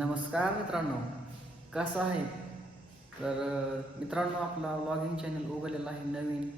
नमस्कार मित्रांनो. कसं आहे? तर मित्रांनो आपला व्लॉगिंग चॅनल उघडलेला आहे नवीन.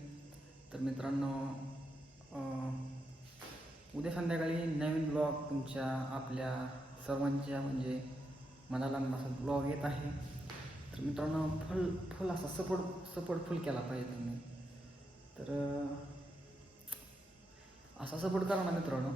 तर मित्रांनो उद्या संध्याकाळी नवीन ब्लॉग तुमच्या आपल्या सर्वांच्या म्हणजे मनाला असा ब्लॉग येत आहे. तर मित्रांनो फुल फुल असा सपोर्ट सपोर्ट फुल केला पाहिजे तुम्ही. तर असा सपोर्ट करा ना मित्रांनो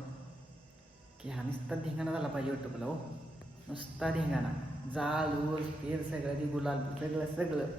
की हा निस्ता धिंगाणा झाला पाहिजे यूट्यूबला हो. नुसता धिंगाणा. जाळ ऊस पेर सगळं ती गुलाल सगळं सगळं.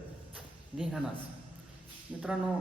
धिंगाणाच. मित्रांनो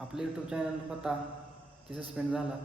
आपलं यूट्यूब चॅनल होता ते सस्पेंड झाला.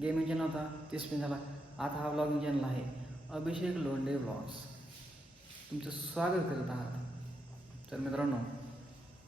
गेमिंग चॅनल होता ते सस्पेंड झाला. आता हा ब्लॉगिंग चॅनल आहे अभिषेक लोंडे ब्लॉग्स तुमचं स्वागत करत आहात. तर मित्रांनो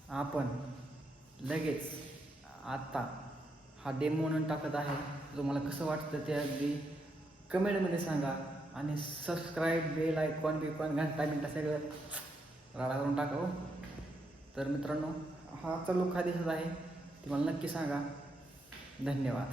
आपण लगेच आत्ता हा डेमो म्हणून टाकत आहे. तुम्हाला कसं वाटतं ते अगदी कमेंटमध्ये सांगा. आणि सबस्क्राईब बेल आयकॉन बिकॉन घंटा बिंटा सगळं राडा करून टाकावं हो. तर मित्रांनो हा चालू हा दिसत आहे. ती मला नक्की सांगा. धन्यवाद.